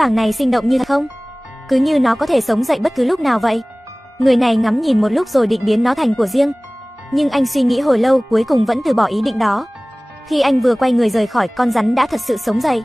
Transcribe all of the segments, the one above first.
bảng này sinh động như không? Cứ như nó có thể sống dậy bất cứ lúc nào vậy. Người này ngắm nhìn một lúc rồi định biến nó thành của riêng. Nhưng anh suy nghĩ hồi lâu cuối cùng vẫn từ bỏ ý định đó. Khi anh vừa quay người rời khỏi, con rắn đã thật sự sống dậy.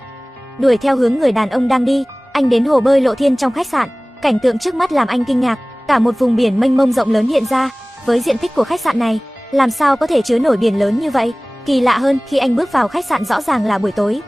Đuổi theo hướng người đàn ông đang đi, anh đến hồ bơi lộ thiên trong khách sạn. Cảnh tượng trước mắt làm anh kinh ngạc, cả một vùng biển mênh mông rộng lớn hiện ra. Với diện tích của khách sạn này, làm sao có thể chứa nổi biển lớn như vậy? Kỳ lạ hơn, khi anh bước vào khách sạn rõ ràng là buổi tối.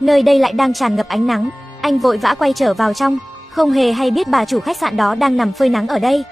Nơi đây lại đang tràn ngập ánh nắng, anh vội vã quay trở vào trong, không hề hay biết bà chủ khách sạn đó đang nằm phơi nắng ở đây.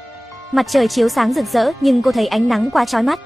Mặt trời chiếu sáng rực rỡ nhưng cô thấy ánh nắng quá chói mắt.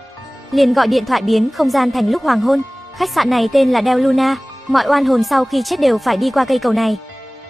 Liền gọi điện thoại biến không gian thành lúc hoàng hôn. Khách sạn này tên là Del Luna, mọi oan hồn sau khi chết đều phải đi qua cây cầu này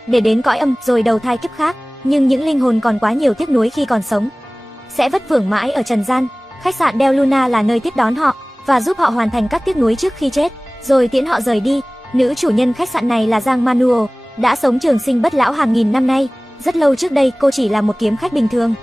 để đến cõi âm rồi đầu thai kiếp khác, nhưng những linh hồn còn quá nhiều tiếc nuối khi còn sống, sẽ vất vưởng mãi ở trần gian. Khách sạn Del Luna là nơi tiếp đón họ và giúp họ hoàn thành các tiếc nuối trước khi chết, rồi tiễn họ rời đi. Nữ chủ nhân khách sạn này là Giang Manuel, đã sống trường sinh bất lão hàng nghìn năm nay. Rất lâu trước đây cô chỉ là một kiếm khách bình thường.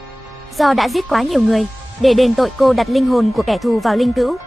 Do đã giết quá nhiều người, để đền tội cô đặt linh hồn của kẻ thù vào linh cữu.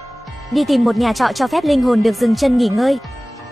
Đi tìm một nhà trọ cho phép linh hồn được dừng chân nghỉ ngơi.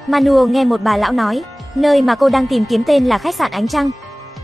Manuel nghe một bà lão nói, nơi mà cô đang tìm kiếm tên là khách sạn Ánh Trăng.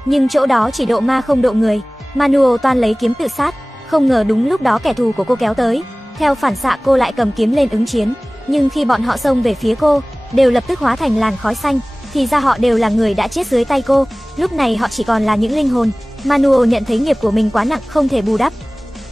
Nhưng chỗ đó chỉ độ ma không độ người. Manuel toan lấy kiếm tự sát, không ngờ đúng lúc đó kẻ thù của cô kéo tới. Theo phản xạ cô lại cầm kiếm lên ứng chiến, nhưng khi bọn họ xông về phía cô, đều lập tức hóa thành làn khói xanh, thì ra họ đều là người đã chết dưới tay cô, lúc này họ chỉ còn là những linh hồn. Manuel nhận thấy nghiệp của mình quá nặng không thể bù đắp.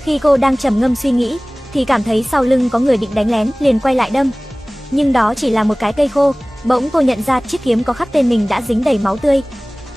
Khi cô đang trầm ngâm suy nghĩ, thì cảm thấy sau lưng có người định đánh lén, liền quay lại đâm. Nhưng đó chỉ là một cái cây khô, bỗng cô nhận ra chiếc kiếm có khắc tên mình đã dính đầy máu tươi.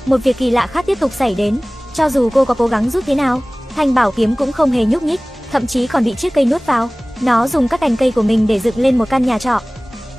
Một việc kỳ lạ khác tiếp tục xảy đến, cho dù cô có cố gắng rút thế nào, thanh bảo kiếm cũng không hề nhúc nhích, thậm chí còn bị chiếc cây nuốt vào. Nó dùng các cành cây của mình để dựng lên một căn nhà trọ.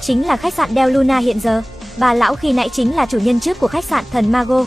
Chính là khách sạn Del Luna hiện giờ. Bà lão khi nãy chính là chủ nhân trước của khách sạn Thần Mago.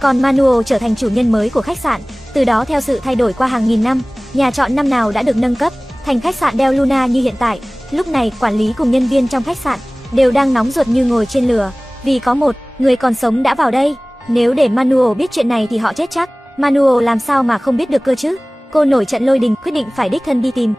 Còn Manuel trở thành chủ nhân mới của khách sạn. Từ đó theo sự thay đổi qua hàng nghìn năm, nhà trọ năm nào đã được nâng cấp thành khách sạn Del Luna như hiện tại. Lúc này, quản lý cùng nhân viên trong khách sạn đều đang nóng ruột như ngồi trên lửa, vì có một người còn sống đã vào đây. Nếu để Manuel biết chuyện này thì họ chết chắc. Manuel làm sao mà không biết được cơ chứ? Cô nổi trận lôi đình quyết định phải đích thân đi tìm.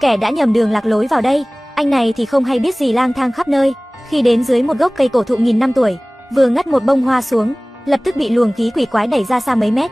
Kẻ đã nhầm đường lạc lối vào đây, anh này thì không hay biết gì lang thang khắp nơi. Khi đến dưới một gốc cây cổ thụ nghìn năm tuổi, vừa ngắt một bông hoa xuống, lập tức bị luồng khí quỷ quái đẩy ra xa mấy mét.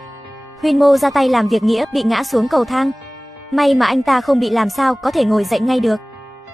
huyên mô ra tay làm việc nghĩa bị ngã xuống cầu thang. May mà anh ta không bị làm sao có thể ngồi dậy ngay được.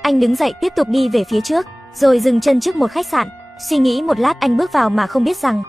Anh đứng dậy tiếp tục đi về phía trước, rồi dừng chân trước một khách sạn. Suy nghĩ một lát anh bước vào mà không biết rằng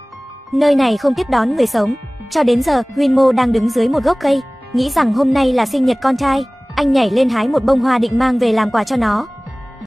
nơi này không tiếp đón người sống. Cho đến giờ, huyên mô đang đứng dưới một gốc cây, nghĩ rằng hôm nay là sinh nhật con trai. Anh nhảy lên hái một bông hoa định mang về làm quà cho nó.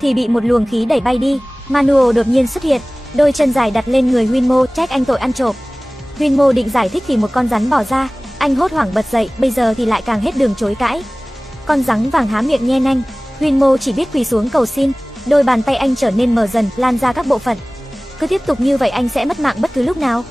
Thì bị một luồng khí đẩy bay đi. Manuel đột nhiên xuất hiện, đôi chân dài đặt lên người Winmo trách anh tội ăn trộm. Winmo định giải thích thì một con rắn bỏ ra, anh hốt hoảng bật dậy, bây giờ thì lại càng hết đường chối cãi. Con rắn vàng há miệng nhe nanh, Winmo chỉ biết quỳ xuống cầu xin, đôi bàn tay anh trở nên mờ dần, lan ra các bộ phận. Cứ tiếp tục như vậy anh sẽ mất mạng bất cứ lúc nào.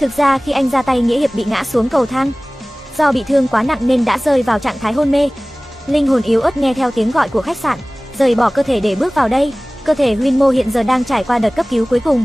Thực ra khi anh ra tay Nghĩa Hiệp bị ngã xuống cầu thang. Do bị thương quá nặng nên đã rơi vào trạng thái hôn mê. Linh hồn yếu ớt nghe theo tiếng gọi của khách sạn, rời bỏ cơ thể để bước vào đây. Cơ thể Huyên Mô hiện giờ đang trải qua đợt cấp cứu cuối cùng.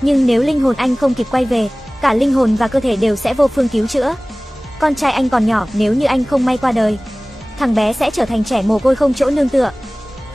Nhưng nếu linh hồn anh không kịp quay về, cả linh hồn và cơ thể đều sẽ vô phương cứu chữa. Con trai anh còn nhỏ, nếu như anh không may qua đời, thằng bé sẽ trở thành trẻ mồ côi không chỗ nương tựa.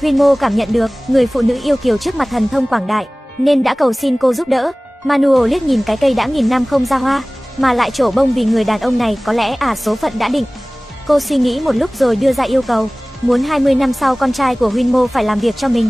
Huyên Mô cảm nhận được người phụ nữ yêu kiều trước mặt thần thông quảng đại, nên đã cầu xin cô giúp đỡ. Manuel liếc nhìn cái cây đã nghìn năm không ra hoa, mà lại trổ bông vì người đàn ông này có lẽ à số phận đã định. Cô suy nghĩ một lúc rồi đưa ra yêu cầu, muốn 20 năm sau con trai của Winmo phải làm việc cho mình.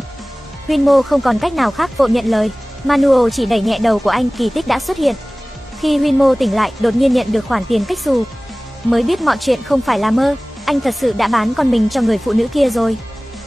Winmo không còn cách nào khác vội nhận lời, Manuo chỉ đẩy nhẹ đầu của anh, kỳ tích đã xuất hiện. Khi Winmo tỉnh lại, đột nhiên nhận được khoản tiền cách xù. Mới biết mọi chuyện không phải là mơ, anh thật sự đã bán con mình cho người phụ nữ kia rồi.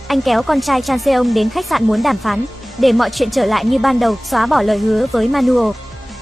Anh kéo con trai Chan Seong đến khách sạn muốn đàm phán, để mọi chuyện trở lại như ban đầu, xóa bỏ lời hứa với Manuo.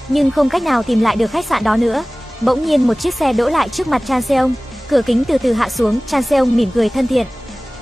Nhưng không cách nào tìm lại được khách sạn đó nữa. Bỗng nhiên một chiếc xe đỗ lại trước mặt Chan Seong, cửa kính từ từ hạ xuống, Chan Seong mỉm cười thân thiện.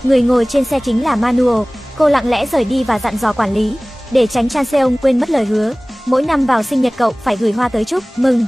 Người ngồi trên xe chính là Manuel, cô lặng lẽ rời đi và dặn dò quản lý, để tránh Chanseong quên mất lời hứa, mỗi năm vào sinh nhật cậu phải gửi hoa tới chúc mừng.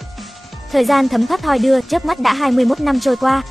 Thời gian thấm thoát thoi đưa, chớp mắt đã 21 năm trôi qua.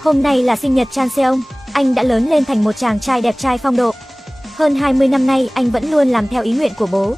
Hôm nay là sinh nhật Chanseong, anh đã lớn lên thành một chàng trai đẹp trai phong độ. Hơn 20 năm nay anh vẫn luôn làm theo ý nguyện của bố.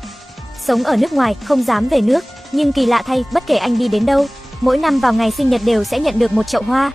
Sống ở nước ngoài, không dám về nước, nhưng kỳ lạ thay, bất kể anh đi đến đâu, mỗi năm vào ngày sinh nhật đều sẽ nhận được một chậu hoa.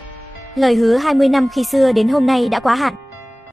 Lời hứa 20 năm khi xưa đến hôm nay đã quá hạn,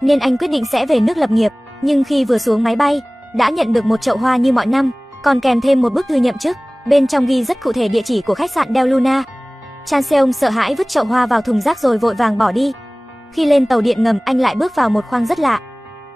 nên anh quyết định sẽ về nước lập nghiệp, nhưng khi vừa xuống máy bay, đã nhận được một chậu hoa như mọi năm, còn kèm thêm một bức thư nhậm chức. Bên trong ghi rất cụ thể địa chỉ của khách sạn Del Luna. Chan Seong sợ hãi vứt chậu hoa vào thùng rác rồi vội vàng bỏ đi. Khi lên tàu điện ngầm, anh lại bước vào một khoang rất lạ.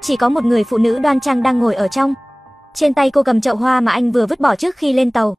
Chỉ có một người phụ nữ đoan trang đang ngồi ở trong. Trên tay cô cầm chậu hoa mà anh vừa vứt bỏ trước khi lên tàu.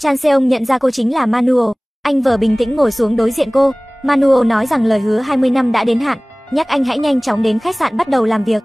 Chan Seong nhận ra cô chính là Manuo. Anh vừa bình tĩnh ngồi xuống đối diện cô. Manuo nói rằng lời hứa 20 năm đã đến hạn, nhắc anh hãy nhanh chóng đến khách sạn bắt đầu làm việc.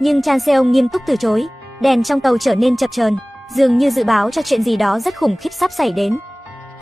Nhưng Chan Seong nghiêm túc từ chối. Đèn trong tàu trở nên chập chờn, dường như dự báo cho chuyện gì đó rất khủng khiếp sắp xảy đến.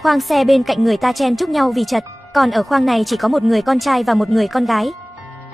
Khoang xe bên cạnh người ta chen chúc nhau vì chật, còn ở khoang này chỉ có một người con trai và một người con gái.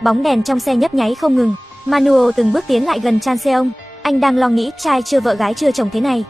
Bóng đèn trong xe nhấp nháy không ngừng. Manuo từng bước tiến lại gần Chan Seong. Anh đang lo nghĩ trai chưa vợ gái chưa chồng thế này.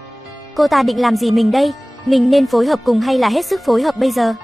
Cô ta định làm gì mình đây? Mình nên phối hợp cùng hay là hết sức phối hợp bây giờ?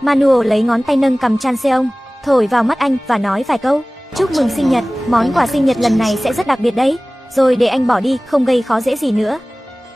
Manuo lấy ngón tay nâng cầm Chan Seong, thổi vào mắt anh và nói vài câu. Chúc mừng sinh nhật, món quà sinh nhật lần này sẽ rất đặc biệt đấy. Rồi để anh bỏ đi, không gây khó dễ gì nữa.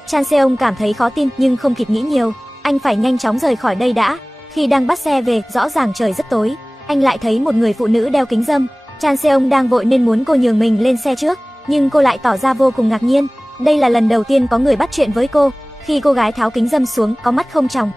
Chan Seong cảm thấy khó tin nhưng không kịp nghĩ nhiều. Anh phải nhanh chóng rời khỏi đây đã. Khi đang bắt xe về, rõ ràng trời rất tối. Anh lại thấy một người phụ nữ đeo kính dâm. Chan Seong đang vội nên muốn cô nhường mình lên xe trước, nhưng cô lại tỏ ra vô cùng ngạc nhiên. Đây là lần đầu tiên có người bắt chuyện với cô. Khi cô gái tháo kính dâm xuống, có mắt không tròng.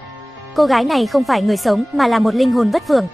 Cô gái này không phải người sống mà là một linh hồn vất vưởng.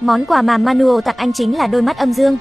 Món quà mà Manuel tặng anh chính là đôi mắt âm dương.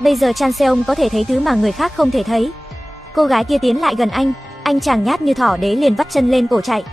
Bây giờ Chan Seong có thể thấy thứ mà người khác không thể thấy. Cô gái kia tiến lại gần anh, anh chàng nhát như thỏ đế liền vắt chân lên cổ chạy.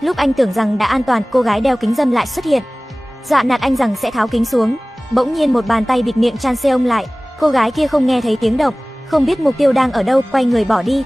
Lúc anh tưởng rằng đã an toàn, cô gái đeo kính dâm lại xuất hiện. Dọa nạt anh rằng sẽ tháo kính xuống. Bỗng nhiên một bàn tay bịt miệng Chan Seong lại. Cô gái kia không nghe thấy tiếng động, không biết mục tiêu đang ở đâu, quay người bỏ đi.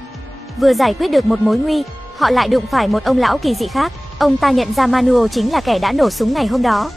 Vừa giải quyết được một mối nguy, họ lại đụng phải một ông lão kỳ dị khác. Ông ta nhận ra Manuel chính là kẻ đã nổ súng ngày hôm đó.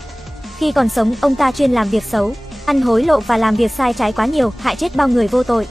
Khi còn sống, ông ta chuyên làm việc xấu, ăn hối lộ và làm việc sai trái quá nhiều, hại chết bao người vô tội.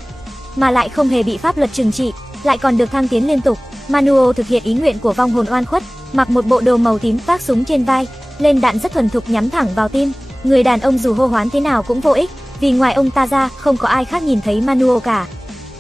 Mà lại không hề bị pháp luật trừng trị, lại còn được thăng tiến liên tục. Manuo thực hiện ý nguyện của vong hồn oan khuất, mặc một bộ đồ màu tím vác súng trên vai, lên đạn rất thuần thục nhắm thẳng vào tim. Người đàn ông dù hô hoán thế nào cũng vô ích, vì ngoài ông ta ra, không có ai khác nhìn thấy Manuo cả.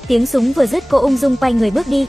Tiếng súng vừa dứt cô ung dung quay người bước đi.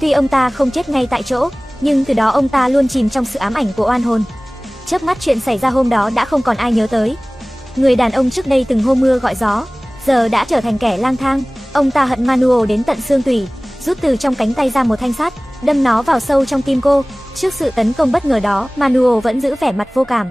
Tuy ông ta không chết ngay tại chỗ, nhưng từ đó ông ta luôn chìm trong sự ám ảnh của oan hồn. Chớp mắt chuyện xảy ra hôm đó đã không còn ai nhớ tới. Người đàn ông trước đây từng hô mưa gọi gió, giờ đã trở thành kẻ lang thang. Ông ta hận Manuel đến tận xương tủy, rút từ trong cánh tay ra một thanh sắt, đâm nó vào sâu trong tim cô. Trước sự tấn công bất ngờ đó, Manuel vẫn giữ vẻ mặt vô cảm.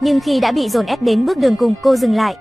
Nhưng khi đã bị dồn ép đến bước đường cùng, cô dừng lại.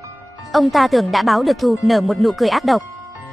Ông ta tưởng đã báo được thù, nở một nụ cười ác độc.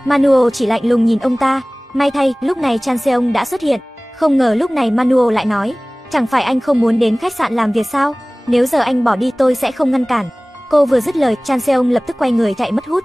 Manuel chỉ lạnh lùng nhìn ông ta. May thay, lúc này Chan Seong đã xuất hiện. Không ngờ lúc này Manuel lại nói, chẳng phải anh không muốn đến khách sạn làm việc sao? Nếu giờ anh bỏ đi tôi sẽ không ngăn cản. Cô vừa dứt lời, Chan Seong lập tức quay người chạy mất hút.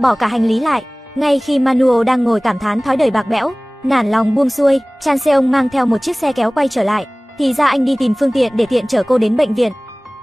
Bỏ cả hành lý lại, ngay khi Manuel đang ngồi cảm thán thói đời bạc bẽo, nản lòng buông xuôi, Chan Seong mang theo một chiếc xe kéo quay trở lại. Thì ra anh đi tìm phương tiện để tiện chở cô đến bệnh viện.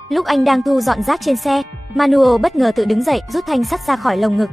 Lúc anh đang thu dọn rác trên xe, Manuel bất ngờ tự đứng dậy, rút thanh sắt ra khỏi lồng ngực.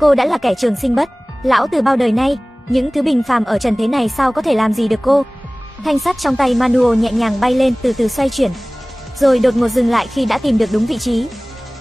Cô đã là kẻ trường sinh bất, lão từ bao đời nay, những thứ bình phàm ở trần thế này sao có thể làm gì được cô? Thanh sắt trong tay Manuel nhẹ nhàng bay lên, từ từ xoay chuyển, rồi đột ngột dừng lại khi đã tìm được đúng vị trí.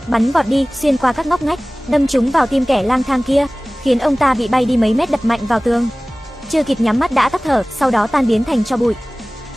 Bắn vọt đi, xuyên qua các ngóc ngách, đâm trúng vào tim kẻ lang thang kia, khiến ông ta bị bay đi mấy mét đập mạnh vào tường. Chưa kịp nhắm mắt đã tắt thở, sau đó tan biến thành cho bụi.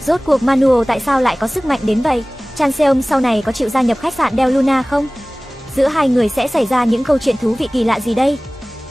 Rốt cuộc Manuel tại sao lại có sức mạnh đến vậy? Chan sau này có chịu gia nhập khách sạn Del Luna không? Giữa hai người sẽ xảy ra những câu chuyện thú vị kỳ lạ gì đây?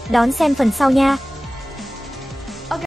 Đón xem phần sau nha.